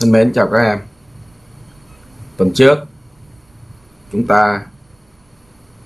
Thân mến, chào các em. Tuần trước, Chúng ta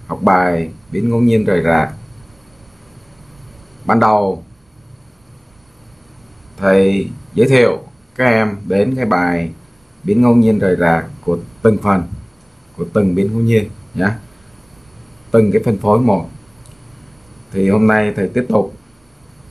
Học bài biến ngẫu nhiên rời rạc. Ban đầu, Thầy giới thiệu các em đến cái bài biến ngẫu nhiên rời rạc của từng phần, của từng biến ngẫu nhiên nhé từng cái phân phối một. Thì hôm nay thầy tiếp tục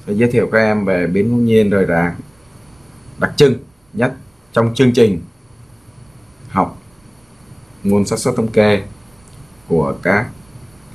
sẽ giới thiệu các em về biến ngẫu nhiên rời rạc đặc trưng nhất trong chương trình học môn xác suất thống kê của các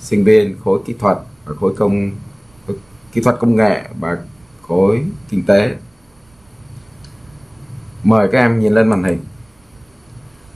sinh viên khối kỹ thuật và khối công, kỹ thuật công nghệ và khối kinh tế. Mời các em nhìn lên màn hình.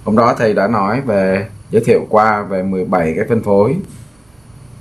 Hôm đó thầy đã nói về, giới thiệu qua về 17 cái phân phối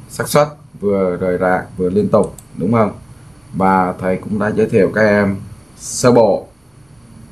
xác suất vừa rời rạc vừa liên tục, đúng không? Và thầy cũng đã giới thiệu các em sơ bộ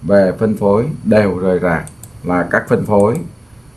về phân phối đều rời rạc là các phân phối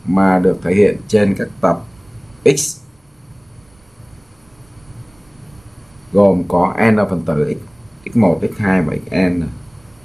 mà được thể hiện trên các tập x, gồm có n phần tử x x1 x2 và xn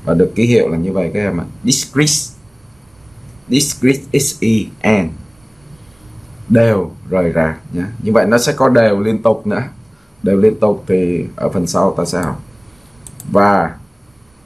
và được ký hiệu là như vậy các em ạ. Discrete discrete sen đều rời rạc nhé như vậy nó sẽ có đều liên tục nữa. Đều liên tục thì ở phần sau ta sẽ học. Và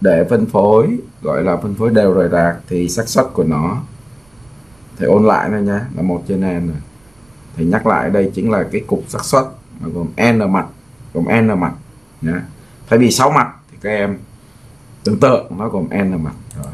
để phân phối, gọi là phân phối đều rời rạc thì xác suất của nó thì ôn lại này nhé là một trên n này thì nhắc lại đây chính là cái cục xác suất gồm n mặt, gồm n mặt nhé thay vì 6 mặt thì các em tưởng tượng nó gồm n mặt rồi.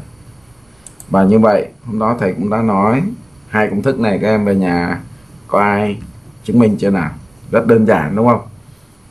Và như vậy, hôm đó thầy cũng đã nói hai công thức này, các em về nhà có ai chứng minh chưa nào? Rất đơn giản, đúng không?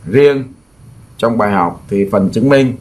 Riêng trong bài học thì phần chứng minh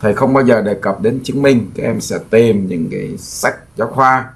thầy không bao giờ đề cập đến chứng minh các em sẽ tìm những cái sách giáo khoa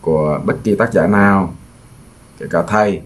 của bất kỳ tác giả nào, kể cả thầy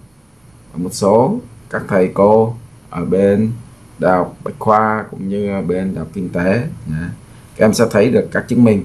và một số các thầy cô ở bên đại học bách khoa cũng như bên đại học kinh tế. Dạ. Các em sẽ thấy được các chứng minh.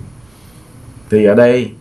Thì ở đây,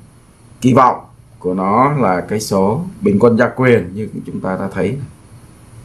kỳ vọng của nó là cái số bình quân gia quyền như chúng ta đã thấy.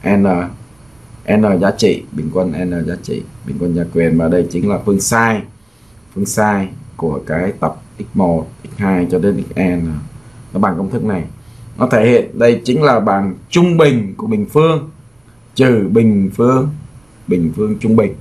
N n giá trị, bình quân n giá trị, bình quân gia quyền. Và đây chính là phương sai phương sai của cái tập x1 x2 cho đến xn nó bằng công thức này. Nó thể hiện, đây chính là bằng trung bình của bình phương, trừ bình phương bình phương trung bình.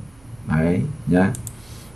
Đấy, nhá.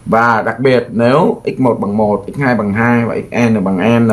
Và đặc biệt nếu x1 bằng 1 x2 bằng 2 và xn bằng n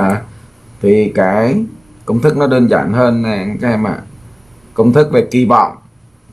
thì cái công thức nó đơn giản hơn này, các em ạ. Công thức về kỳ vọng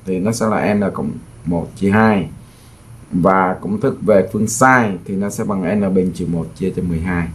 thì nó sẽ là n cộng 1 chia 2 và công thức về phương sai thì nó sẽ bằng n bình trừ 1 chia cho 12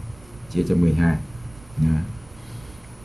chia cho 12 yeah.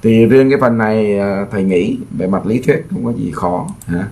thì riêng cái phần này ờ, thầy nghĩ về mặt lý thuyết không có gì khó, hả?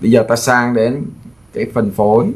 Bây giờ ta sang đến cái phân phối,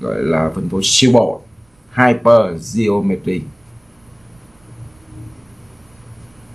gọi là phân phối siêu bộ hyper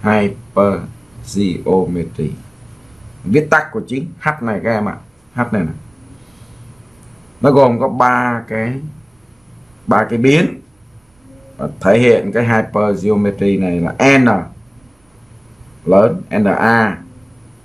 Hypergeometry. viết tắt của chữ H này các em ạ. H này này nó gồm có ba cái ba cái biến. Và thể hiện cái hypergeometry này là n. Lớn na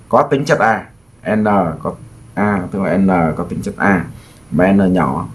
có tính chất a. N có a, tức là n có tính chất a. Mà n nhỏ.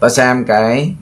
Ta xem cái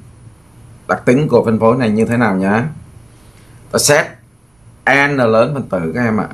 đặc tính của phân phối này như thế nào nhé ta xét n lớn phân tử các em ạ.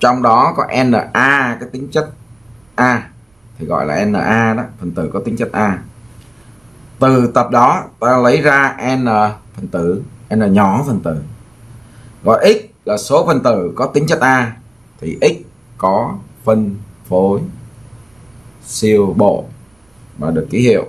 Trong đó có na cái tính chất a, thì gọi là na đó, phần tử có tính chất a. Từ tập đó, ta lấy ra n phần tử, n nhỏ phần tử. Gọi x là số phân tử có tính chất a, thì x có phân phối siêu bộ và được ký hiệu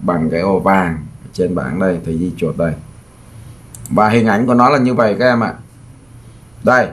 bằng cái ô vàng trên bảng đây, thì di chuột đây và hình ảnh của nó là như vậy các em ạ. Đây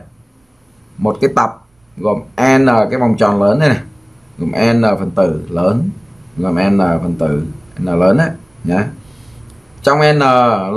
một cái tập gồm n cái vòng tròn lớn này, này. Gồm n phần tử lớn gồm n phần tử n lớn đấy nhé, trong n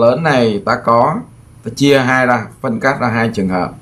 lớn này ta có ta chia hai ra phân cắt ra hai trường hợp.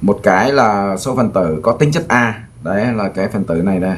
Một cái là số phần tử có tính chất a đấy là cái phần tử này đây.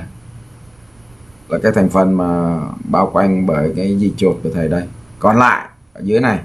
Là cái thành phần mà bao quanh bởi cái di chuột của thầy đây. Còn lại ở dưới này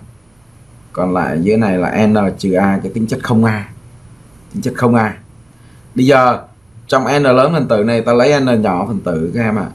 còn lại dưới này là n trừ a, cái tính chất không a. Tính chất không a. Bây giờ, trong n lớn phần tử này, ta lấy n nhỏ phần tử các em ạ.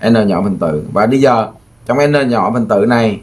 À. n nhỏ phần tử. Và bây giờ, trong n nhỏ phần tử này,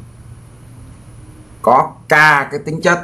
có k cái tính chất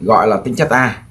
gọi là tính chất a.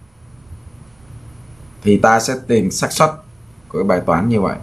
Thì ta sẽ tìm xác suất của cái bài toán như vậy.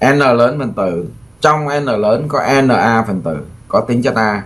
N lớn phần tử. Trong n lớn có na phần tử, có tính chất a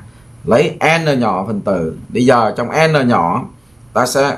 lấy n nhỏ phần tử. Bây giờ trong n nhỏ, ta sẽ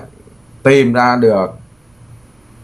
tìm ra được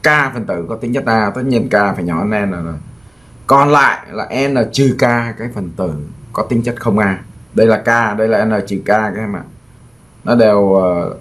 k phần tử có tính chất a. Tất nhiên k phải nhỏ hơn n rồi. Còn lại là n trừ k, cái phần tử có tính chất không a. Đây là k, đây là n trừ k, các em ạ. Nó đều ờ,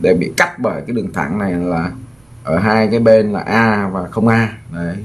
đều bị cắt bởi cái đường thẳng này là ở hai cái bên là a và không a. Đấy.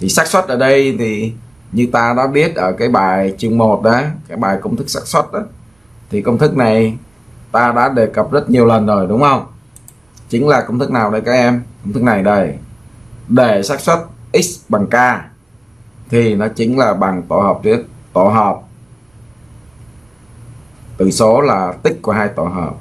Thì xác suất ở đây thì như ta đã biết ở cái bài chương 1 đó, cái bài công thức xác suất đó, thì công thức này ta đã đề cập rất nhiều lần rồi, đúng không? Chính là công thức nào đây các em? Công thức này đây. Để xác suất x bằng k, thì nó chính là bằng tổ hợp trước tổ hợp từ số là tích của hai tổ hợp.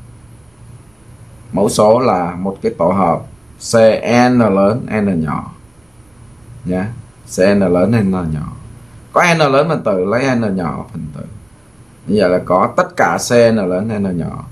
Mẫu số là một cái tổ hợp cn lớn, n nhỏ. Nhé cn lớn, n nhỏ có n lớn phần tử, lấy n nhỏ phần tử. Như vậy là có tất cả cn lớn, n nhỏ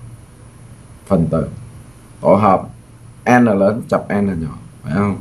phần tử. Tổ hợp n lớn chập n nhỏ, phải không?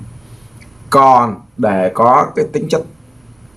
Còn để có cái tính chất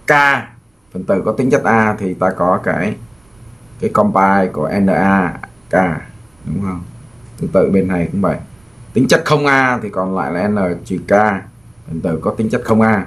k phần tử có tính chất a thì ta có cái cái compile của na k, đúng không? Tương tự bên này cũng vậy. Tính chất không a thì còn lại là n trừ k, phần tử có tính chất không a.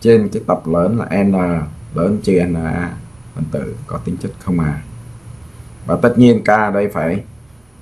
Trên cái tập lớn là n lớn trừ na phần tử có tính chất không à và tất nhiên k đây phải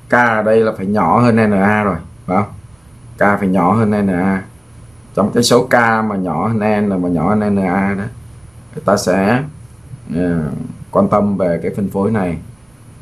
k đây là phải nhỏ hơn na rồi phải không? K phải nhỏ hơn na trong cái số k mà nhỏ hơn n là mà nhỏ hơn na đó người ta sẽ uh, quan tâm về cái phân phối này.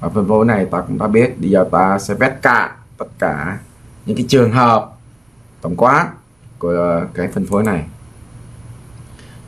Và phân phối này ta cũng đã biết bây giờ ta sẽ vét cả tất cả những cái trường hợp tổng quát của cái phân phối này.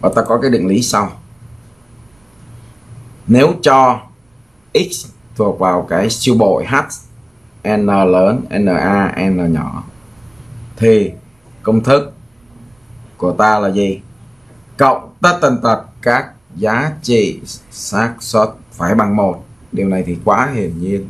Và ta có cái định lý sau nếu cho x thuộc vào cái siêu bội h, n lớn na n nhỏ, thì công thức của ta là gì? Cộng tất tần tật các giá trị xác suất phải bằng một. Điều này thì quá hiển nhiên.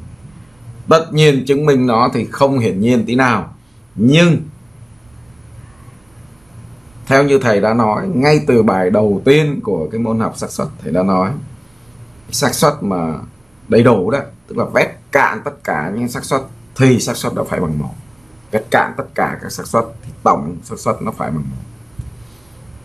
Tất nhiên chứng minh nó thì không hiển nhiên tí nào. Nhưng theo như thầy đã nói, ngay từ bài đầu tiên của cái môn học xác suất, thầy đã nói xác suất mà đầy đủ đó, tức là vét cạn tất cả những xác suất, thì xác suất nó phải bằng một. Vét cạn tất cả các xác suất thì tổng xác suất nó phải bằng một.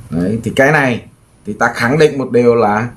Đấy, thì cái này thì ta khẳng định một điều là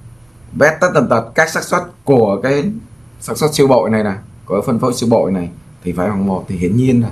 vét tất tần tật các xác suất của cái xác suất siêu bội này nè, của phân phối siêu bội này thì phải bằng một thì hiển nhiên rồi.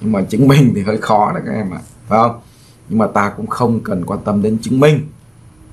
Nhưng mà chứng minh thì hơi khó đấy các em ạ, phải không? Nhưng mà ta cũng không cần quan tâm đến chứng minh,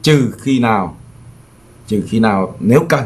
trừ khi nào trừ khi nào, nếu cần,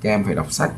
các em phải đọc sách,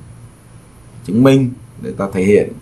chứng minh để ta thể hiện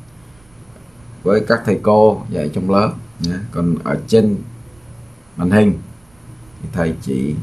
với các thầy cô dạy trong lớp. Nhé. còn ở trên màn hình thì thầy chỉ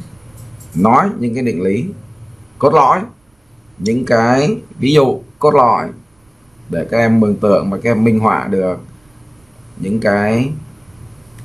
nói những cái định lý cốt lõi, những cái ví dụ cốt lõi để các em mường tượng và các em minh họa được những cái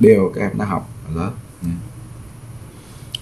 điều các em đã học ở lớp.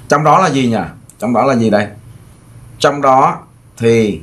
Trong đó là gì nhỉ? Trong đó là gì đây? Trong đó thì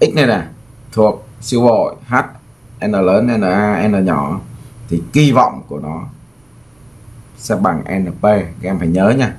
x này nè, thuộc siêu bội h, n lớn na n nhỏ, thì kỳ vọng của nó sẽ bằng np các em phải nhớ nha.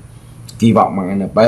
Kỳ vọng bằng np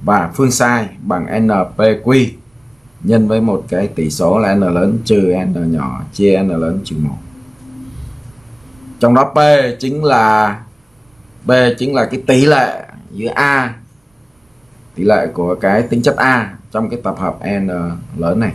và phương sai bằng npq nhân với một cái tỷ số là n lớn trừ n nhỏ, chia n lớn trừ 1 trong đó P chính là, P chính là cái tỷ lệ giữa A tỷ lệ của cái tính chất A trong cái tập hợp N lớn này.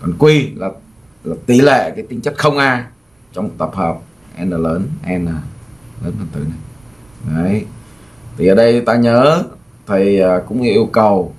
Còn Q là, là tỷ lệ cái tính chất không A trong tập hợp N lớn N lớn phần tử này. Đấy. Thì ở đây ta nhớ thầy à, cũng yêu cầu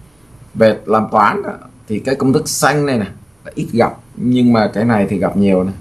về làm toán thì cái công thức xanh này nè là ít gặp nhưng mà cái này thì gặp nhiều này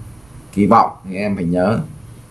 kỳ vọng thì em phải nhớ.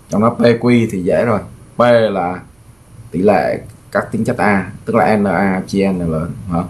Trong đó PQ thì dễ rồi. P là tỷ lệ các tính chất A tức là Na chia N lớn hả?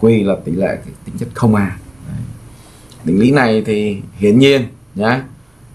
Q là tỷ lệ tính chất không A. Đấy. định lý này thì hiển nhiên nhé,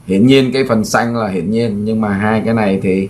hiển nhiên cái phần xanh là hiển nhiên nhưng mà hai cái này thì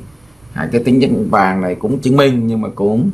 hai cái tính chất vàng này cũng chứng minh nhưng mà cũng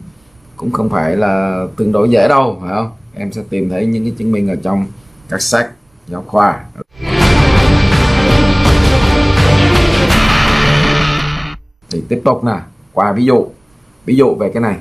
cũng không phải là tương đối dễ đâu phải không? Em sẽ tìm thấy những cái chứng minh ở trong các sách giáo khoa. Thì tiếp tục nè qua ví dụ ví dụ về cái này.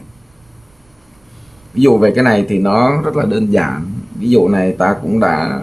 Ví dụ về cái này thì nó rất là đơn giản. Ví dụ này ta cũng đã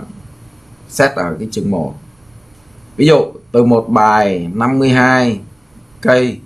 xét ở cái chương 1 ví dụ, từ một bài 52 cây,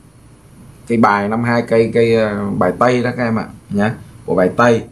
cái bài 52 cây cây ờ, bài tây đó các em ạ nhé của bài tây.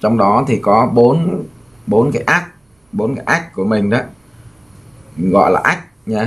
Trong đó thì có bốn bốn cái ác, bốn cái ác của mình đó. Gọi là ác nhé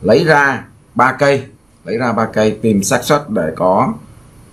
lấy ra ba cây, lấy ra ba cây tìm xác suất để có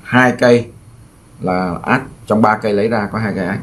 hai cây là ác, trong ba cây lấy ra có hai cây ác.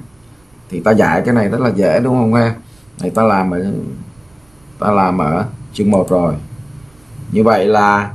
Thì ta giải cái này rất là dễ, đúng không em? Này, ta làm ở, ta làm ở chương 1 rồi. Như vậy là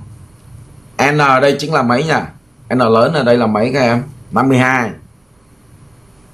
n ở đây chính là mấy nhỉ n lớn ở đây là mấy các em? 52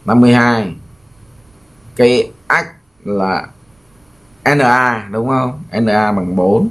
52 cây ác là NA đúng không? NA bằng 4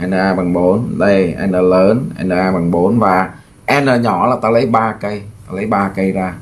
NA bằng 4 đây, N lớn NA bằng 4 và N nhỏ là ta lấy 3 cây, ta lấy 3 cây ra.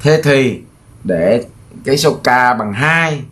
Thế thì để cái số K bằng 2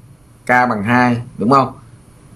K bằng 2 đúng không?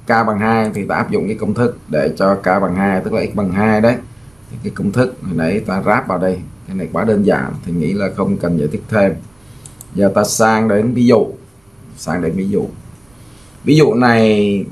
K bằng 2 thì ta áp dụng cái công thức để cho K bằng 2 tức là X bằng 2 đấy. Thì cái công thức hồi nãy ta ráp vào đây, cái này quá đơn giản thì nghĩ là không cần giải thích thêm. Giờ ta sang đến ví dụ, sang đến ví dụ. Ví dụ này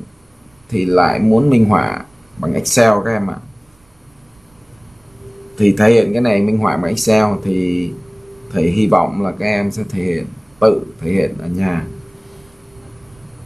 thì lại muốn minh họa bằng Excel các em ạ. à thì thể hiện cái này minh họa bằng Excel thì thầy hy vọng là các em sẽ thể hiện, tự thể hiện ở nhà.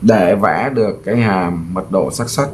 Để vẽ được cái hàm mật độ xác suất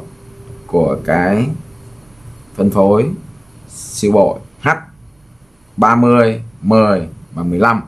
của cái phân phối siêu bội H 30 10 và 15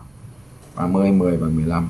30 10 và 15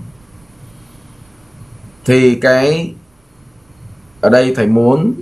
thì cái, ở đây thầy muốn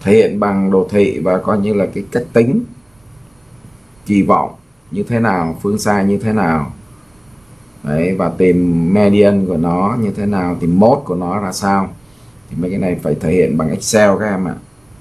thể hiện bằng đồ thị và coi như là cái cách tính kỳ vọng như thế nào, phương xa như thế nào. Đấy, và tìm median của nó như thế nào, tìm mốt của nó ra sao. Thì mấy cái này phải thể hiện bằng Excel các em ạ,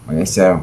bằng Excel.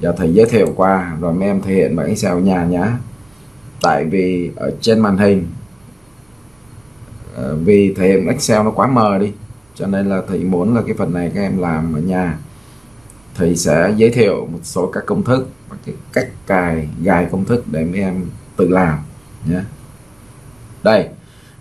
Giờ thầy giới thiệu qua, rồi mấy em thể hiện bằng Excel nhà nhá. Tại vì ở trên màn hình ờ, vì thể hiện Excel nó quá mờ đi, cho nên là thầy muốn là cái phần này các em làm ở nhà thì sẽ giới thiệu một số các công thức và cái cách cài gài công thức để mấy em tự làm nhé đây,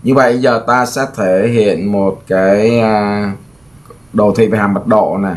như vậy giờ ta sẽ thể hiện một cái à, đồ thị về hàm mật độ nè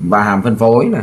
và hàm phân phối nè.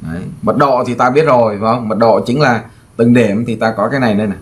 Đấy. mật độ thì ta biết rồi, phải không? Mật độ chính là từng điểm thì ta có cái này đây nè.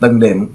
Từng điểm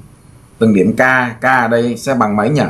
từng điểm k k ở đây sẽ bằng mấy nhỉ?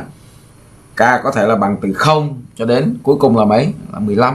K có thể là bằng từ 0 cho đến cuối cùng là mấy? Là 15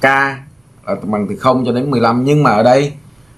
k, là bằng từ 0 cho đến 15 nhưng mà ở đây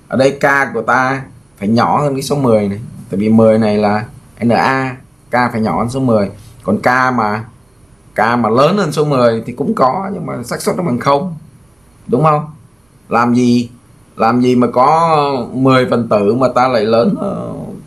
ở đây k của ta phải nhỏ hơn cái số 10 này. Tại vì 10 này là NA k phải nhỏ hơn số 10 còn k mà k mà lớn hơn số 10 thì cũng có, nhưng mà xác suất nó bằng không. Đúng không? Làm gì làm gì mà có 10 phần tử mà ta lại lớn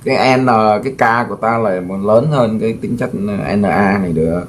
cái n, cái k của ta lại lớn hơn cái tính chất na này được?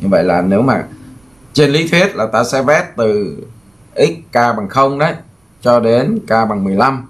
Như vậy là nếu mà trên lý thuyết là ta sẽ vét từ x k bằng 0 đấy cho đến k bằng 15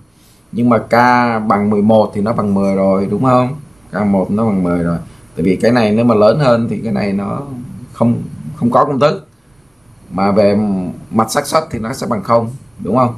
nhưng mà k bằng 11 thì nó bằng 10 rồi đúng không? K1 nó bằng 10 rồi. Tại vì cái này nếu mà lớn hơn thì cái này nó không không có công thức. Mà về mặt xác suất thì nó sẽ bằng không đúng không?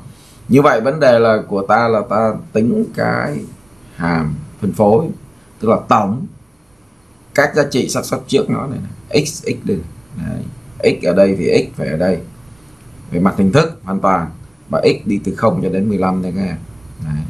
Như vậy vấn đề là của ta là ta tính cái hàm phân phối tức là tổng các giá trị xác suất trước nó này, này. x x đi. Đấy. x ở đây thì x phải ở đây về mặt hình thức hoàn toàn, và x đi từ 0 cho đến 15 đây các em. Đấy.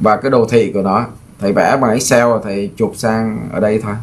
và cái đồ thị của nó, thầy vẽ bằng Excel, thầy chụp sang ở đây thôi.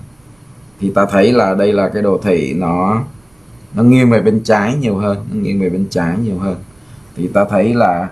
Thì ta thấy là đây là cái đồ thị nó nó nghiêng về bên trái nhiều hơn, nó nghiêng về bên trái nhiều hơn. Thì ta thấy là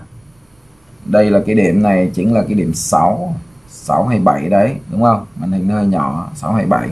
đây là cái điểm này chính là cái điểm 6 6 hay 7 đấy, đúng không? Màn hình nó hơi nhỏ 6 hay 7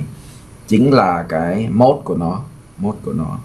chính là cái mốt của nó mốt của nó.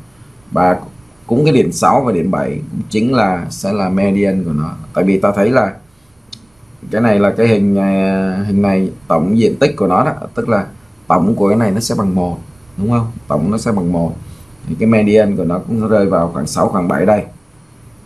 Và cũng cái điểm 6 và điểm 7 cũng chính là sẽ là median của nó. Tại vì ta thấy là cái này là cái hình à, hình này, tổng diện tích của nó đó, tức là tổng của cái này nó sẽ bằng một, đúng không? Tổng nó sẽ bằng một. Thì cái median của nó cũng rơi vào khoảng 6 khoảng 7 đây.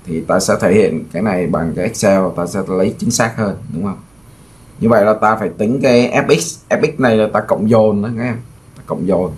Thì ta sẽ thể hiện cái này bằng cái Excel, ta sẽ lấy chính xác hơn, đúng không? Như vậy là ta phải tính cái fx fx này là ta cộng dồn đó, nghe ta cộng dồn.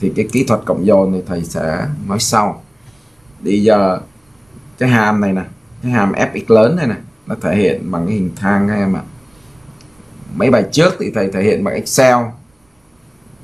Thì cái kỹ thuật cộng dồn thì thầy sẽ nói sau bây giờ, cái hàm này nè, cái hàm fx lớn này nè, nó thể hiện bằng cái hình thang các em ạ. Mấy bài trước thì thầy thể hiện bằng excel.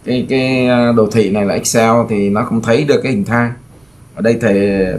Cái cái à, đồ thị này là excel thì nó không thấy được cái hình thang. Ở đây thầy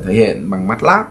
thể hiện bằng matlab.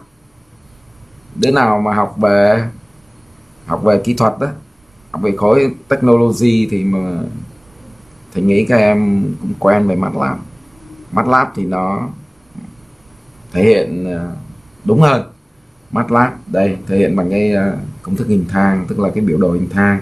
Đứa nào mà học về học về kỹ thuật đó học về khối technology thì mà thầy nghĩ các em cũng quen về MATLAB. MATLAB thì nó thể hiện ờ, đúng hơn. MATLAB đây thể hiện bằng cái ờ, công thức hình thang tức là cái biểu đồ hình thang.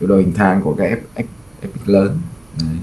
Biểu đồ hình thang của cái f, f, f lớn. Đấy,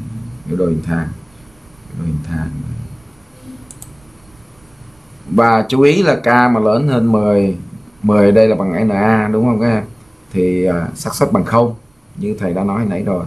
biểu đồ hình thang biểu đồ hình thang. Và chú ý là k mà lớn hơn 10 10 đây là bằng na đúng không các em? Thì uh, xác suất bằng không như thầy đã nói nãy rồi.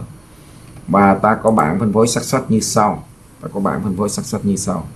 Và ta có bảng phân phối xác suất như sau. Ta có bảng phân phối xác suất như sau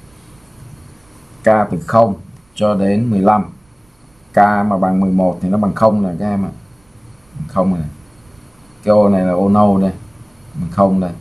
k từ 0 cho đến 15 k mà bằng 11 thì nó bằng 0 này các em ạ. Không này cái ô này là ô nâu đây, bằng không đây.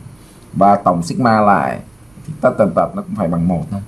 Và tổng sigma lại thì tất tần tật nó cũng phải bằng 1 thôi.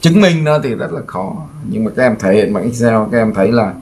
Chứng minh nó thì rất là khó. Nhưng mà các em thể hiện bằng Excel, các em thấy là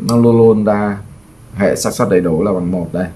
nó luôn luôn ra hệ xác suất đầy đủ là bằng một đây.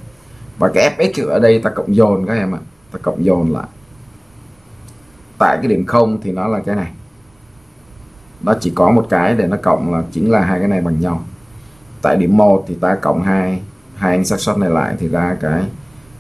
Và cái fx ở đây ta cộng dồn các em ạ. Ta cộng dồn lại. Tại cái điểm không thì nó là cái này nó chỉ có một cái để nó cộng là chính là hai cái này bằng nhau. Tại điểm 1 thì ta cộng hai hai anh xác suất này lại thì ra cái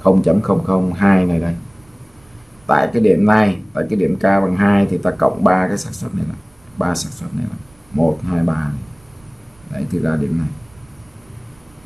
0.002 này đây. Tại cái điểm này, tại cái điểm k bằng 2 thì ta cộng ba cái xác suất này là ba xác suất này là 1 2 3 đấy, thì ra điểm này.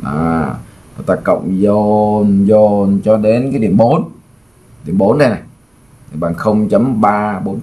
Đó. Ta cộng dồn dồn cho đến cái điểm 4 điểm 4 đây này. Thì bằng 0.349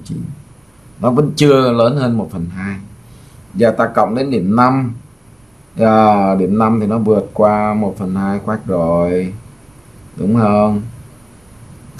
nó vẫn chưa lớn hơn 1 phần 2 giờ ta cộng đến điểm 5 à, điểm 5 thì nó vượt qua 1 phần 2 quát rồi. Đúng không?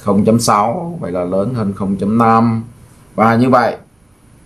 0.6 vậy là lớn hơn 0.5 và như vậy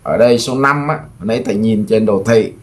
ở đây số 5 á nãy thầy nhìn trên đồ thị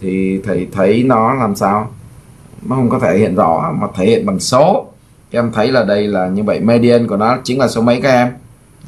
thì thầy thấy nó làm sao? Nó không có thể hiện rõ mà thể hiện bằng số. Các em thấy là đây là như vậy median của nó chính là số mấy các em?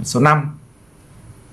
Số 5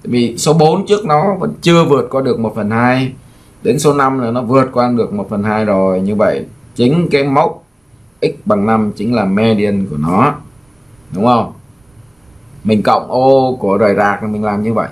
vì số 4 trước nó vẫn chưa vượt qua được 1 phần 2 đến số 5 là nó vượt qua được 1 phần 2 rồi. Như vậy, chính cái mốc x bằng 5 chính là median của nó, đúng không? Mình cộng ô của rời rạc mình làm như vậy.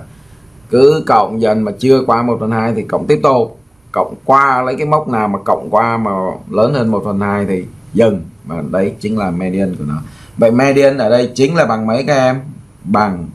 Cứ cộng dần mà chưa qua 1 phần 2 thì cộng tiếp tục. Cộng qua, lấy cái mốc nào mà cộng qua mà lớn hơn 1 phần 2 thì dừng. Mà đấy chính là median của nó. Vậy median ở đây chính là bằng mấy các em? Bằng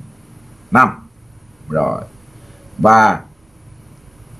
5 rồi. Và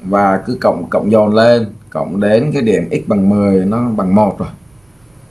và cứ cộng cộng dồn lên, cộng đến cái điểm x bằng 10 nó bằng 1 rồi.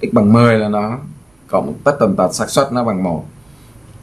X bằng 10 là nó cộng tất tần tật xác suất nó bằng 1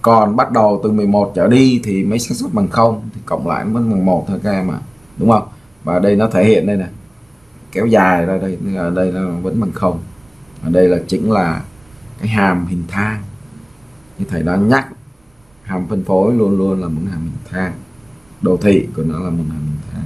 còn bắt đầu từ 11 trở đi thì mấy xác suất bằng 0 thì cộng lại nó vẫn bằng 1 thôi các em ạ. À. đúng không? Và đây nó thể hiện đây nè. Kéo dài ra đây ở đây nó vẫn bằng 0 ở đây là chính là cái hàm hình thang. Như thầy đã nhắc hàm phân phối luôn luôn là một hàm mình thang đồ thị của nó là một hàm mình thang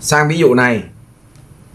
sang ví dụ này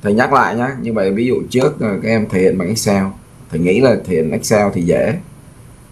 thầy nhắc lại nhé như vậy ví dụ trước à, các em thể hiện bằng Excel. Thầy nghĩ là thể hiện Excel thì dễ.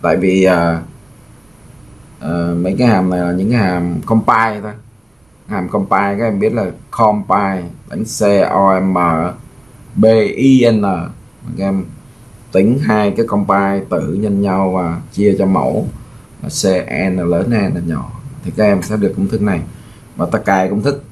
Tại vì uh, uh, mấy cái hàm này là những cái hàm compile thôi. Hàm compile các em biết là compile đánh C O M B I N. Các em tính hai cái compile tử nhân nhau và chia cho mẫu. C e, N lớn e, N là nhỏ. Thì các em sẽ được công thức này. Và ta cài công thức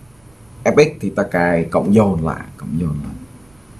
fx thì ta cài cộng dồn lại cộng dồn lại.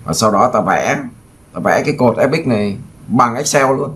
Và sau đó ta vẽ ta vẽ cái cột fx này bằng excel luôn.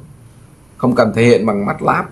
Không cần thể hiện bằng matlab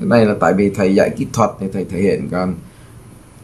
đây là tại vì thầy dạy kỹ thuật thì thầy thể hiện còn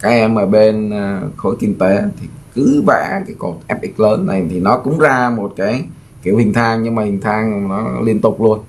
các em ở bên à, khối kinh tế thì cứ vẽ cái cột fx lớn này thì nó cũng ra một cái kiểu hình thang, nhưng mà hình thang nó liên tục luôn.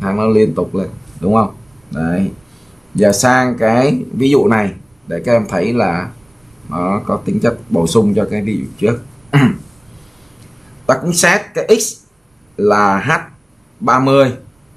Thang nó liên tục lên, đúng không? Đấy. Giờ sang cái ví dụ này để các em thấy là nó có tính chất bổ sung cho cái ví dụ trước. Ta cũng xét cái x là h 30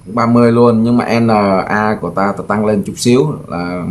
30 luôn, nhưng mà NA của ta ta tăng lên chút xíu là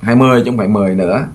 20 chứ không phải 10 nữa.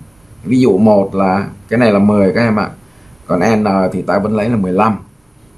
Ví dụ một là cái này là 10 các em ạ. Còn N thì ta vẫn lấy là 15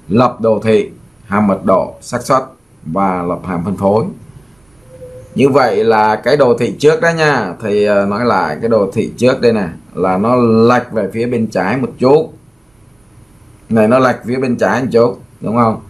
lập đồ thị, hàm mật độ, xác suất và lập hàm phân phối. Như vậy là cái đồ thị trước đó nha, thì à, nói lại cái đồ thị trước đây nè, là nó lệch về phía bên trái một chút. Này, nó lệch phía bên trái một chút, đúng không?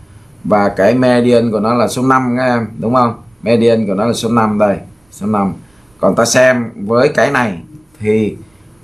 Và cái median của nó là số 5 các em, đúng không? Median của nó là số 5 đây, số 5 còn ta xem với cái này thì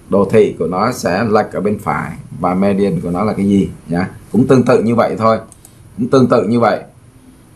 đồ thị của nó sẽ lệch ở bên phải và median của nó là cái gì nhá? Cũng tương tự như vậy thôi, cũng tương tự như vậy.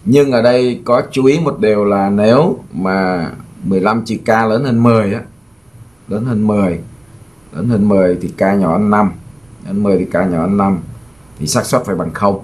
Nhưng ở đây có chú ý một điều là nếu mà 15 chữ k lớn hơn 10 á, lớn hơn 10 lớn hơn 10 thì k nhỏ hơn 5 lớn 10 thì k nhỏ hơn 5 thì xác suất phải bằng 0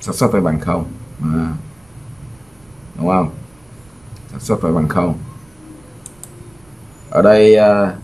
xác suất phải bằng không, à. đúng không? Xác suất phải bằng không. ở đây à,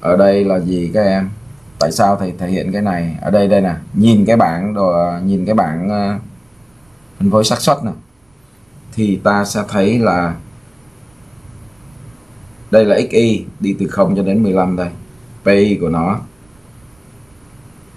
ở đây là gì các em? Tại sao thầy thể hiện cái này? Ở đây đây nè. Nhìn cái bảng đồ nhìn cái bảng à, phân phối xác suất này thì ta sẽ thấy là đây là xy đi từ 0 cho đến 15 đây. Pi của nó.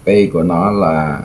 Pi của nó là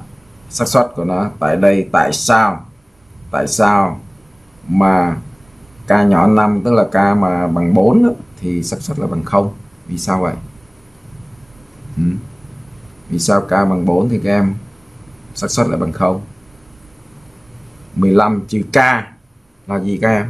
xác suất của nó tại đây. Tại sao? Tại sao mà k nhỏ 5 tức là k mà bằng 4 đó, thì xác suất là bằng 0 vì sao vậy? Ừ. Vì sao k bằng 4 thì các em xác suất là bằng 0 15 trừ k là gì các em?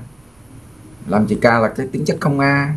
15 trừ k là cái tính chất không A.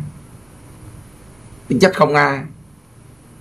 Tính chất không A.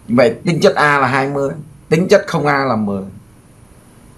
Vậy tính chất A là 20 tính chất không A là 10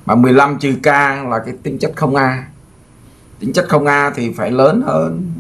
mà 15 trừ k là cái tính chất không A. Tính chất không A thì phải lớn hơn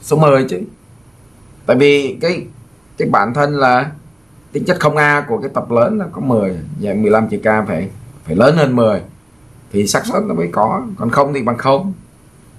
số 10 chứ. Tại vì cái cái bản thân là tính chất không A của cái tập lớn là có 10 và 15 trừ K phải phải lớn hơn 10 thì xác suất nó mới có, còn không thì bằng không.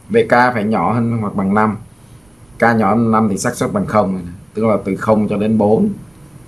Về k phải nhỏ hơn hoặc bằng 5 K nhỏ hơn 5 thì xác suất bằng không, tức là từ 0 cho đến 4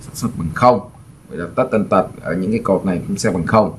xác suất bằng không. Vậy là tất tần tật ở những cái cột này cũng sẽ bằng không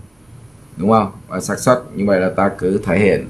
đúng không? Và xác suất. Như vậy là ta cứ thể hiện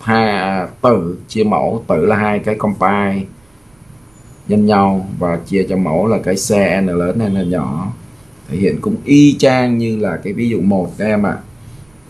hai tử chia mẫu. Tử là hai cái compile nhân nhau và chia cho mẫu là cái xe n lớn hay n nhỏ. Thể hiện cũng y chang như là cái ví dụ một các em ạ. À.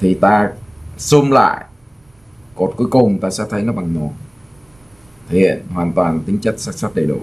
thì ta sum lại. Cột cuối cùng ta sẽ thấy nó bằng một. Thể hiện hoàn toàn tính chất xác suất đầy đủ.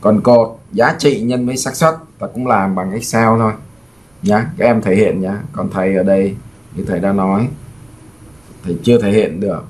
Còn cột giá trị nhân với xác suất ta cũng làm bằng Excel thôi nhá, các em thể hiện nhá. Còn thầy ở đây, như thầy đã nói, thầy chưa thể hiện được.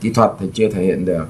Kỹ thuật thầy chưa thể hiện được.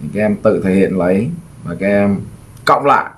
Thì các em tự thể hiện lấy và các em cộng lại,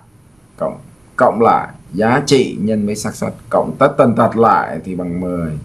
cộng cộng lại giá trị nhân với xác suất. Cộng tất tần tật lại thì bằng 10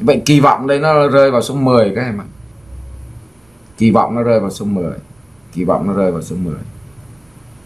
vậy kỳ vọng đây nó rơi vào số 10 các em ạ. Kỳ vọng nó rơi vào số 10 kỳ vọng nó rơi vào số 10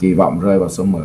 kỳ vọng rơi vào số 10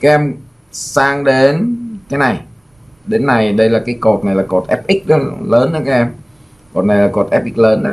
các em sang đến cái này. Đến này đây là cái cột này là cột fx đó, lớn đó các em. Cột này là cột fx lớn đó.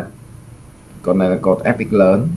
Cột này là cột fx lớn.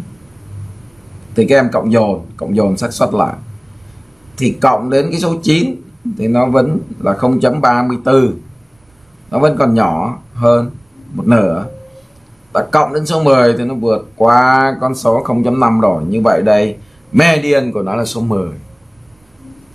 Thì các em cộng dồn cộng dồn xác suất lại. Thì cộng đến cái số 9 thì nó vẫn là 0.34 nó vẫn còn nhỏ hơn một nửa. Ta cộng đến số 10 thì nó vượt qua con số 0.5 rồi. Như vậy đây median của nó là số 10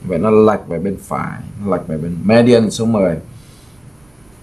vậy nó lệch về bên phải, nó lệch về bên median số 10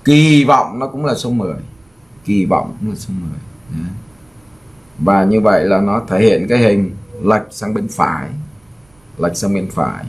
kỳ vọng nó cũng là số 10 kỳ vọng cũng là số 10 và như vậy là nó thể hiện cái hình lệch sang bên phải, lệch sang bên phải.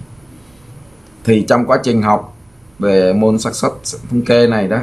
Thì trong quá trình học về môn xác suất thống kê này đó,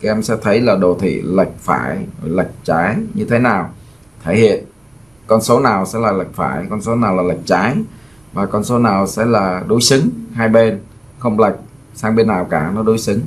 các em sẽ thấy là đồ thị lệch phải, lệch trái như thế nào. Thể hiện con số nào sẽ là lệch phải, con số nào là lệch trái và con số nào sẽ là đối xứng hai bên không lệch sang bên nào cả nó đối xứng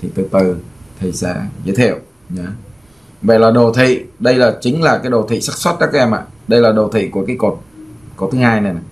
thì từ từ thầy sẽ giới thiệu nhé vậy là đồ thị đây là chính là cái đồ thị xác suất đó các em ạ đây là đồ thị của cái cột cột thứ hai này, này.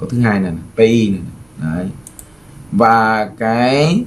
cột thứ hai này, này. pi này, này. Đấy. và cái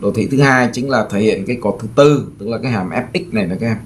đồ thị thứ hai chính là thể hiện cái cột thứ tư tức là cái hàm fx này nè các em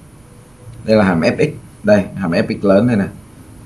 đây là hàm fx đây hàm fx lớn này nè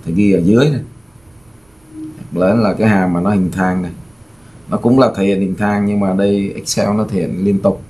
thì ghi ở dưới này lớn là cái hàm mà nó hình thang này. Nó cũng là thể hiện hình thang nhưng mà đây Excel nó thể hiện liên tục.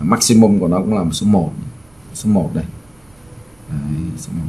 Maximum của nó cũng là số 1 số 1 đây. Đấy, số 1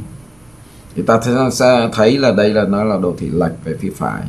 thì ta sẽ thấy là đây là nó là đồ thị lệch về phía phải.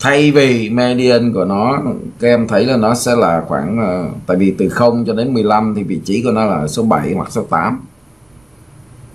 Thay vì median của nó các em thấy là nó sẽ là khoảng ờ, tại vì từ 0 cho đến 15 thì vị trí của nó là số 7 hoặc số 8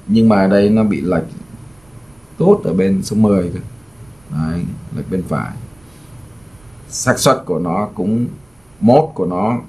nhưng mà đây nó bị lệch tốt ở bên số 10 cơ. Đấy, lệch bên phải. Xác suất của nó cũng mốt của nó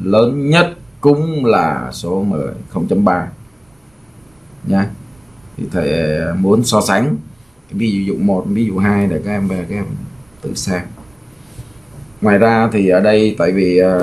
lớn nhất cũng là số 10 0.3 nha. Thì thầy à, muốn so sánh cái ví dụ một ví dụ hai để các em về các em tự xem. Ngoài ra thì ở đây tại vì à,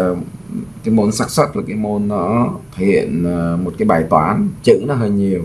cái môn xác suất là cái môn nó thể hiện à, một cái bài toán chữ nó hơi nhiều.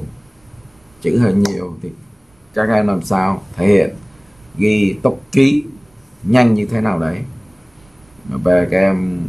Chữ hơi nhiều thì các em làm sao thể hiện ghi tốc ký nhanh như thế nào đấy. Về các em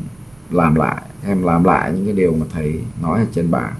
làm lại, các em làm lại những cái điều mà thầy nói ở trên bảng.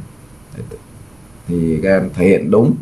Thì các em thể hiện đúng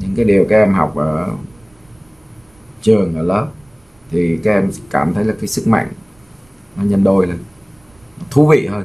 những cái điều các em học ở trường, ở lớp. Thì các em cảm thấy là cái sức mạnh nó nhân đôi lên thú vị hơn.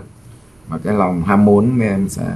Và cái lòng ham muốn các em sẽ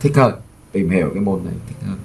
thích hơn, tìm hiểu cái môn này thích hơn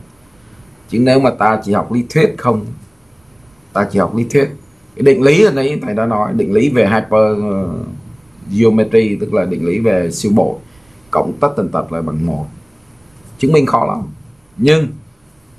chứ nếu mà ta chỉ học lý thuyết không, ta chỉ học lý thuyết. Cái định lý ở đấy thầy đã nói, định lý về hyper uh, geometry, tức là định lý về siêu bộ, cộng tất tần tật là bằng một. Chứng minh khó lắm. Nhưng,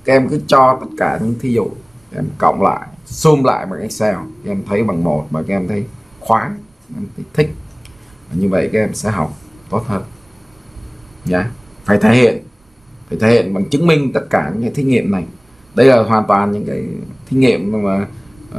các em cứ cho tất cả những thí dụ, các em cộng lại, zoom lại bằng Excel, các em thấy bằng một mà các em thấy khoái em thấy thích. Và như vậy các em sẽ học tốt hơn. Nhá phải thể hiện phải thể hiện bằng chứng minh tất cả những cái thí nghiệm này. Đây là hoàn toàn những cái thí nghiệm mà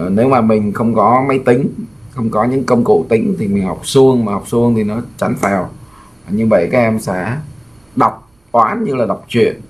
uh, nếu mà mình không có máy tính không có những công cụ tính thì mình học suông mà học suông thì nó chắn phèo. Như vậy các em sẽ đọc toán như là đọc truyện.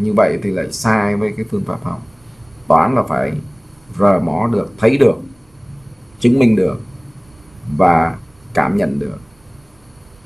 Như vậy thì lại sai với cái phương pháp học. Toán là phải rờ mó được thấy được chứng minh được và cảm nhận được.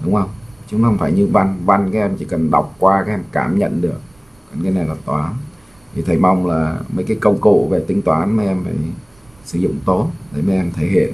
Đúng không? Chúng không phải như văn. Văn các em chỉ cần đọc qua các em cảm nhận được. Còn cái này là toán. Thì thầy mong là mấy cái công cụ về tính toán mấy em phải sử dụng tốt để mấy em thể hiện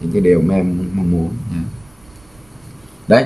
những cái điều mấy em mong muốn nha đấy.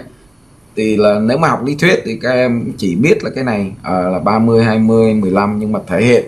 Thì là nếu mà học lý thuyết thì các em chỉ biết là cái này à, là 30 20 15 nhưng mà thể hiện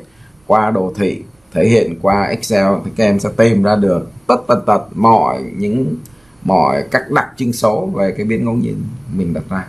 qua đồ thị thể hiện qua Excel thì các em sẽ tìm ra được tất tần tật mọi những mọi các đặc trưng số về cái biến ngẫu nhiên mình đặt ra.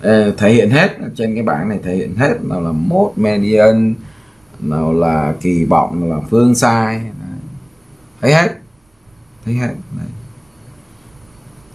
Ờ, thể hiện hết trên cái bảng này thể hiện hết nào là mốt median nào là kỳ vọng nào là phương sai. Thấy hết. Thấy hết. Đấy.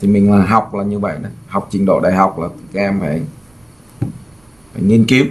thì mình là học là như vậy đó, học trình độ đại học là các em phải phải nghiên cứu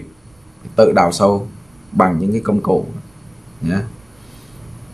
phải tự đào sâu bằng những cái công cụ. Nhé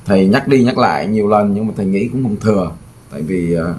thầy nhắc đi nhắc lại nhiều lần nhưng mà thầy nghĩ cũng không thừa. Tại vì uh,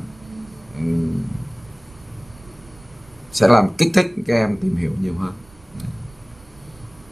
sẽ làm kích thích các em tìm hiểu nhiều hơn.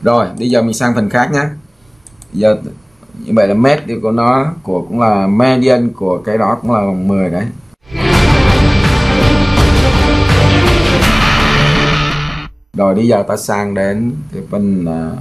Rồi, bây giờ mình sang phần khác nhé. Giờ, như vậy là mét thì của nó, của cũng là median, của cái đó cũng là bằng 10 đấy. Rồi, bây giờ ta sang đến cái phần à,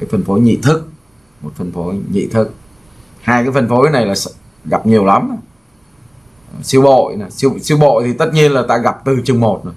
cái phân phối nhị thức. Một phân phối nhị thức. Hai cái phân phối này là gặp nhiều lắm siêu bội này. siêu siêu bội thì tất nhiên là ta gặp từ chương 1 rồi.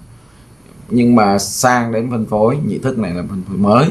Nhưng mà sang đến phân phối, nhị thức này là phân phối mới.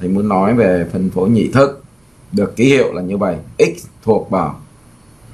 Thì muốn nói về phân phối nhị thức, được ký hiệu là như vậy. X thuộc vào,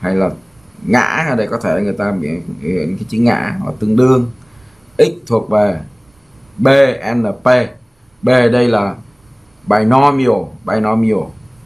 hay là ngã ở đây có thể người ta biểu hiện cái chữ ngã hoặc tương đương. X thuộc về BNP B đây là binomial binomial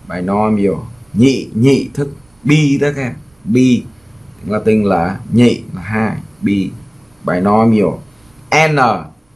binomial, nhị nhị thức, bi đó các em. Bi Latin là nhị, là hai, bi. Binomial n,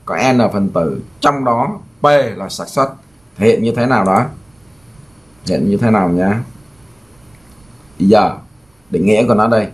có n phần tử. Trong đó, p là xác suất. Thể hiện như thế nào đó? Hiện như thế nào nhá? Bây giờ, định nghĩa của nó đây.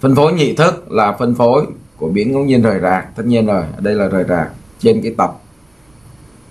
Phân phối nhị thức là phân phối của biến ngẫu nhiên rời rạc. Tất nhiên rồi, ở đây là rời rạc trên cái tập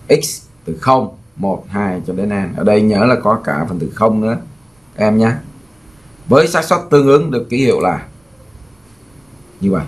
x từ 0 1 2 cho đến n. Ở đây nhớ là có cả phần tử 0 nữa. Em nhé với xác suất tương ứng được ký hiệu là như vậy.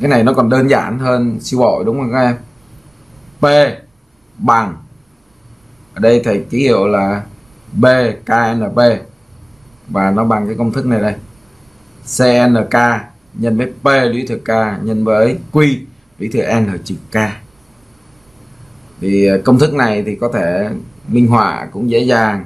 Cái này nó còn đơn giản hơn siêu bội, đúng không các em? P bằng, ở đây thầy ký hiệu là B KNP và nó bằng cái công thức này đây. CNK nhân với P lũy thừa K nhân với Q lũy thừa N trừ K. Thì ờ, công thức này thì có thể minh họa cũng dễ dàng.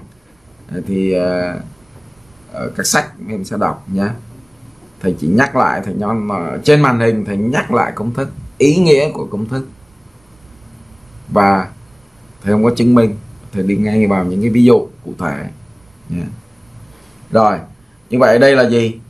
Thì ở các sách em sẽ đọc nhé thầy chỉ nhắc lại, thầy nhon trên màn hình thầy nhắc lại công thức, ý nghĩa của công thức. Và thầy không có chứng minh, thầy đi ngay vào những cái ví dụ cụ thể. Yeah. rồi, như vậy đây là gì?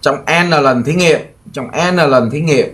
Trong n lần thí nghiệm, trong n lần thí nghiệm.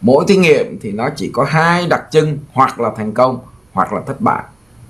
Mỗi thí nghiệm thì nó chỉ có hai đặc trưng, hoặc là thành công, hoặc là thất bại.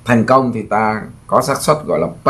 Thành công thì ta có xác suất gọi là p,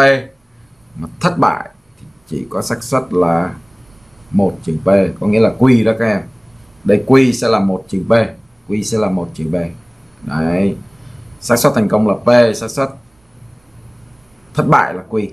mà thất bại thì chỉ có xác suất là một trừ p có nghĩa là q đó các em. Đây q sẽ là một trừ p q sẽ là một trừ p đấy. Xác suất thành công là p, xác suất thất bại là q.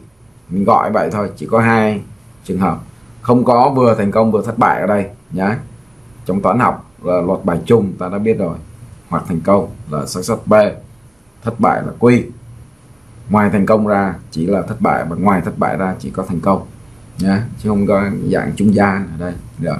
Mình gọi vậy thôi, chỉ có hai trường hợp. Không có vừa thành công vừa thất bại ở đây nhé trong toán học là luật bài chung, ta đã biết rồi. Hoặc thành công là xác suất b thất bại là q. Ngoài thành công ra, chỉ là thất bại và ngoài thất bại ra, chỉ có thành công nhá, chứ không có dạng trung gian ở đây. Được.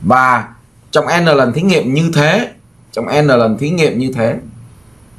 Và trong n lần thí nghiệm như thế, trong n lần thí nghiệm như thế,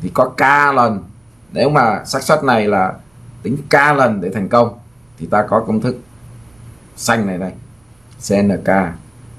thì có k lần. Nếu mà xác suất này là tính k lần để thành công, thì ta có công thức xanh này đây CNK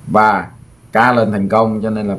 và k lần thành công, cho nên là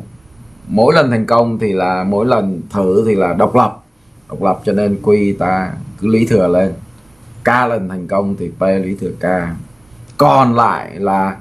mỗi lần thành công thì là mỗi lần thử thì là độc lập. Độc lập cho nên quy ta cứ lý thừa lên. K lần thành công thì p lý thừa k còn lại là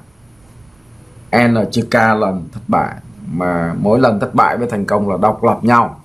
n trừ k lần thất bại. Mà mỗi lần thất bại với thành công là độc lập nhau.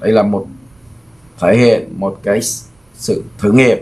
Đây là một, thể hiện một cái sự thử nghiệm.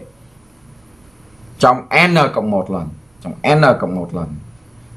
Trong n cộng một lần, trong n cộng một lần,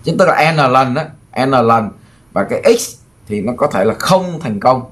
chính tức là n lần đó n lần, và cái x thì nó có thể là không thành công.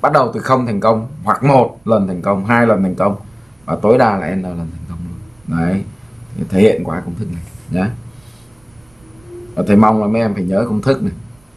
Bắt đầu từ không thành công, hoặc một lần thành công, hai lần thành công, và tối đa là n lần thành công luôn. Đấy thể hiện qua công thức này. Nhé và thầy mong là mấy em phải nhớ công thức này.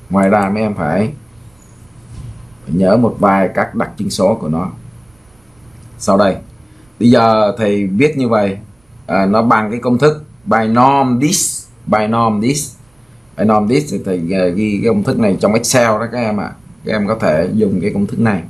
Ngoài ra mấy em phải phải nhớ một vài các đặc trưng số của nó. Sau đây bây giờ thầy viết như vậy. À, nó bằng cái công thức binom this binom this. Binom this thì thầy à, ghi cái công thức này trong Excel đó các em ạ. À. các em có thể dùng cái công thức này.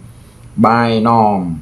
Binom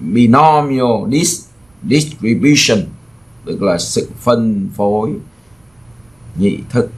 binomial dis distribution tức là sự phân phối nhị thức.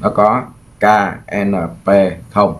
Nó có KNP không?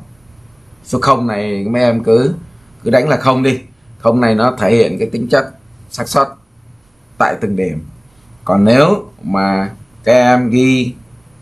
Số 0 này mấy em cứ cứ đánh là không đi. Không này nó thể hiện cái tính chất xác suất tại từng điểm. Còn nếu mà các em ghi,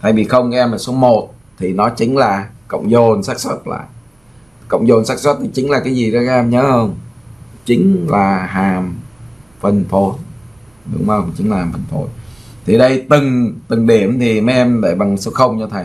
thay vì không, các em là số 1 thì nó chính là cộng dồn xác suất lại. Cộng dồn xác suất thì chính là cái gì đó các em nhớ không? Chính là hàm phân phối đúng không? Chính là phần phổi thì đây, từng từng điểm thì mấy em để bằng số 0 cho thầy.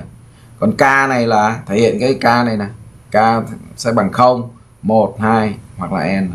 Còn k này là, thể hiện cái k này nè. K sẽ bằng 0 1 2 hoặc là n.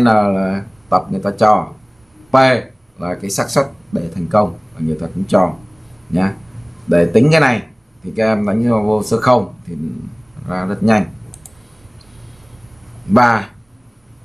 N là tập người ta cho. P là cái xác suất để thành công là người ta cũng cho, nhá. Để tính cái này thì các em đánh vô số 0 thì ra rất nhanh. Và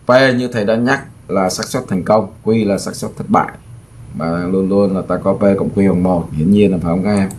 p như thầy đã nhắc là xác suất thành công q là xác suất thất bại. Và luôn luôn là ta có p cộng q bằng một, hiển nhiên là phải không các em?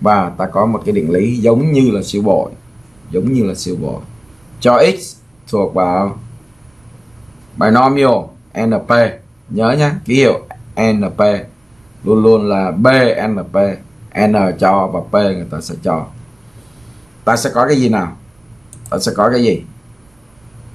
Và ta có một cái định lý giống như là siêu bội, giống như là siêu bội. Cho x thuộc vào binomial NP nhớ nhé ký hiệu NP luôn luôn là BNP N cho và P người ta sẽ cho ta sẽ có cái gì nào? Ta sẽ có cái gì?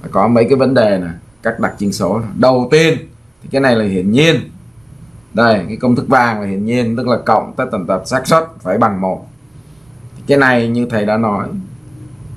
Ta có mấy cái vấn đề nè các đặc trưng số đầu tiên, thì cái này là hiển nhiên. Đây, cái công thức vàng là hiển nhiên, tức là cộng tất tần tật xác suất phải bằng một. Cái này như thầy đã nói,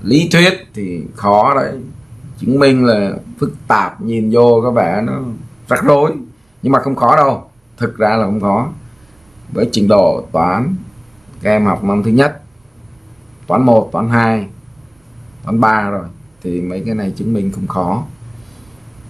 lý thuyết thì khó đấy. Chứng minh là phức tạp, nhìn vô có vẻ nó rắc rối. Nhưng mà không khó đâu, thực ra là không khó. Với trình độ toán, các em học năm thứ nhất toán 1 toán 2 toán 3 rồi. Thì mấy cái này chứng minh không khó.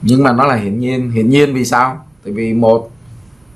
Nhưng mà nó là hiển nhiên. Hiển nhiên vì sao? Tại vì một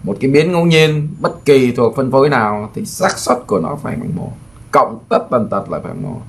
một cái biến ngẫu nhiên bất kỳ thuộc phân phối nào thì xác suất của nó phải bằng một. Cộng tất tần tật là phải một.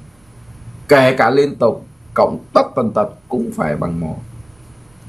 Kể cả liên tục, cộng tất tần tật cũng phải bằng một.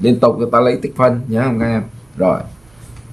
Liên tục người ta lấy tích phân, nhớ không các em? Rồi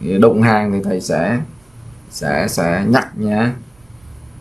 động đụng hàng thì thầy sẽ sẽ sẽ nhắc nhé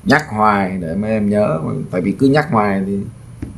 nhắc hoài để mấy em nhớ. Tại vì cứ nhắc hoài thì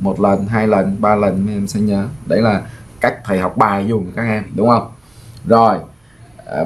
một lần, hai lần, ba lần mấy em sẽ nhớ. Đấy là cách thầy học bài dùng các em, đúng không? Rồi,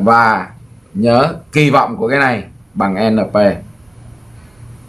và nhớ kỳ vọng của cái này bằng NP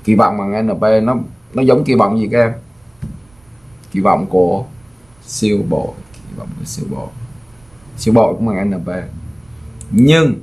kỳ vọng bằng NP nó nó giống kỳ vọng gì các em? Kỳ vọng của siêu bộ, kỳ vọng của siêu bộ. Siêu bộ cũng bằng NP nhưng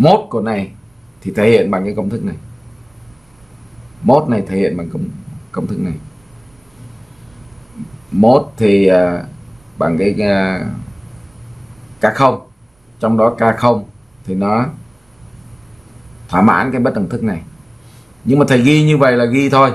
mốt của này thì thể hiện bằng cái công thức này. Mốt này thể hiện bằng công công thức này. Mốt thì uh, bằng cái à, uh, k không. Trong đó k không thì nó thỏa mãn cái bất đẳng thức này. Nhưng mà thầy ghi như vậy là ghi thôi.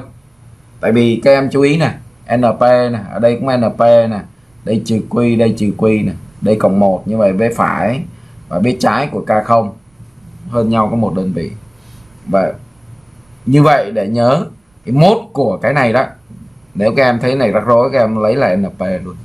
Tại vì các em chú ý nè np nè ở đây cũng np nè đây trừ q đây trừ q nè đây cộng một như vậy bên phải và bên trái của k không hơn nhau có một đơn vị. Và như vậy để nhớ cái mốt của cái này đó, nếu các em thấy này rắc rối, các em lấy là np luôn.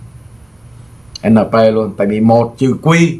Np luôn, tại vì một trừ q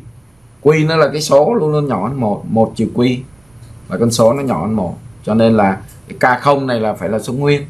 q nó là cái số luôn luôn nhỏ hơn một một trừ q là con số nó nhỏ hơn một. Cho nên là cái k không này là phải là số nguyên.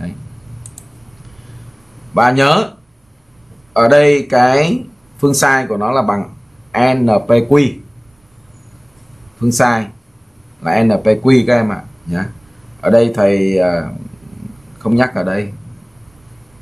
Đấy. và nhớ, ở đây cái phương sai của nó là bằng npq phương sai là npq các em ạ nhé ở đây thầy à, không nhắc ở đây.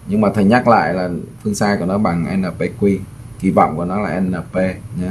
Nhưng mà thầy nhắc lại là phương sai của nó bằng npq kỳ vọng của nó là np nhé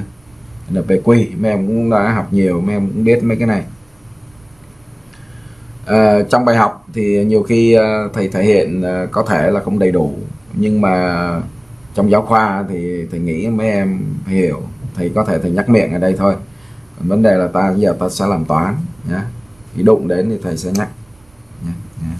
npq mấy em cũng đã học nhiều mấy em cũng biết mấy cái này. À, trong bài học thì nhiều khi à, thầy thể hiện à, có thể là không đầy đủ nhưng mà trong giáo khoa thì thầy nghĩ mấy em hiểu thầy có thể thầy nhắc miệng ở đây thôi vấn đề là ta giờ ta sẽ làm toán nhé thì đụng đến thì thầy sẽ nhắc nhé. Nhé.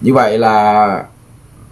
như vậy là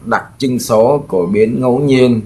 đặc trưng số của biến ngẫu nhiên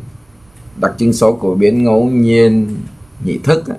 đặc trưng số của biến ngẫu nhiên nhị thức ấy,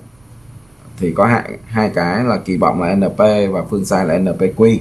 thì có hai, hai cái là kỳ vọng là NP và phương sai là NPQ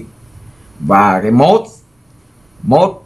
và cái mốt mốt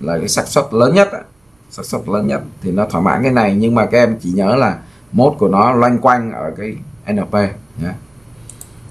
là cái xác suất lớn nhất xác suất lớn nhất thì nó thỏa mãn cái này nhưng mà các em chỉ nhớ là mốt của nó loanh quanh ở cái NP nhé.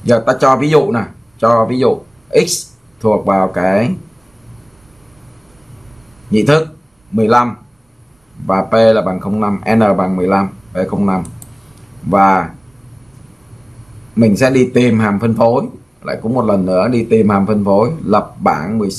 Giờ ta cho ví dụ nè cho ví dụ x thuộc vào cái nhị thức 15 và P là bằng 05 N bằng 15 P 05 và mình sẽ đi tìm hàm phân phối lại cũng một lần nữa đi tìm hàm phân phối lập bảng 10,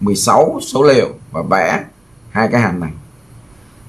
16 số liệu và vẽ hai cái hàm này.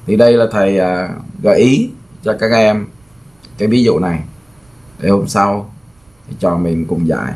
Thì đây là thầy uh, gợi ý cho các em cái ví dụ này để hôm sau thì cho mình cùng giải.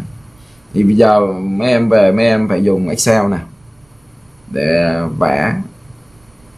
Thì bây giờ mấy em về, mấy em phải dùng Excel nè, để vẽ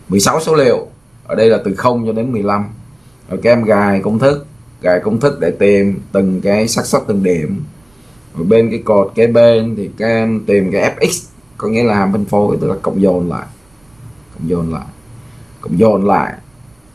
16 số liệu. Ở đây là từ 0 cho đến 15 rồi các em gài công thức, gài công thức để tìm từng cái xác suất, từng điểm. Rồi bên cái cột kế bên thì các em tìm cái fx có nghĩa là hàm phân phối, tức là cộng dồn lại, cộng dồn lại, cộng dồn lại.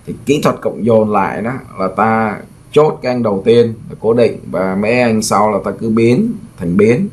Thì kỹ thuật cộng dồn lại đó là ta chốt cái anh đầu tiên là cố định và mấy anh sau là ta cứ biến thành biến.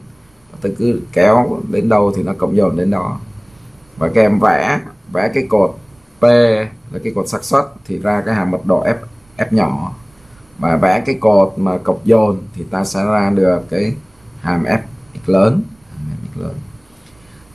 Ta cứ kéo đến đâu thì nó cộng dồn đến đó. Và các em vẽ vẽ cái cột P là cái cột xác suất thì ra cái hàm mật độ F F nhỏ. Và vẽ cái cột mà cộng dồn thì ta sẽ ra được cái hàm F lớn lớn.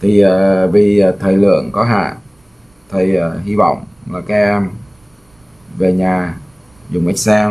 Thì uh, vì uh, thời lượng có hạn thầy uh, ờ, hy vọng là các em về nhà dùng Excel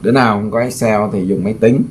đứa nào không có Excel thì dùng máy tính.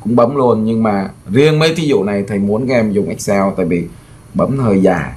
Cũng bấm luôn, nhưng mà riêng mấy thí dụ này, thầy muốn các em dùng Excel tại vì bấm hơi dài.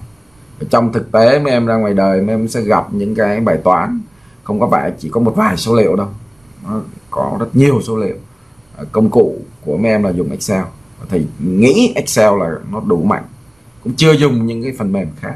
Trong thực tế, mấy em ra ngoài đời, mấy em sẽ gặp những cái bài toán. Không có phải chỉ có một vài số liệu đâu. Nó có rất nhiều số liệu. Ờ, công cụ của mấy em là dùng Excel. Thầy nghĩ Excel là nó đủ mạnh. Cũng chưa dùng những cái phần mềm khác.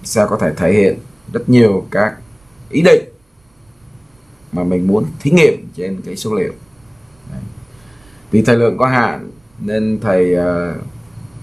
Excel có thể thể hiện rất nhiều các ý định mà mình muốn thí nghiệm trên cái số liệu. Đấy. vì thời lượng có hạn nên thầy uh,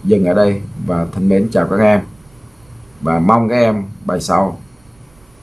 dừng ở đây và thân mến chào các em. Và mong các em bài sau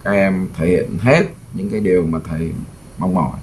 các em thể hiện hết những cái điều mà thầy mong mỏi.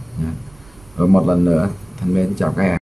Rồi một lần nữa thân mến chào các em.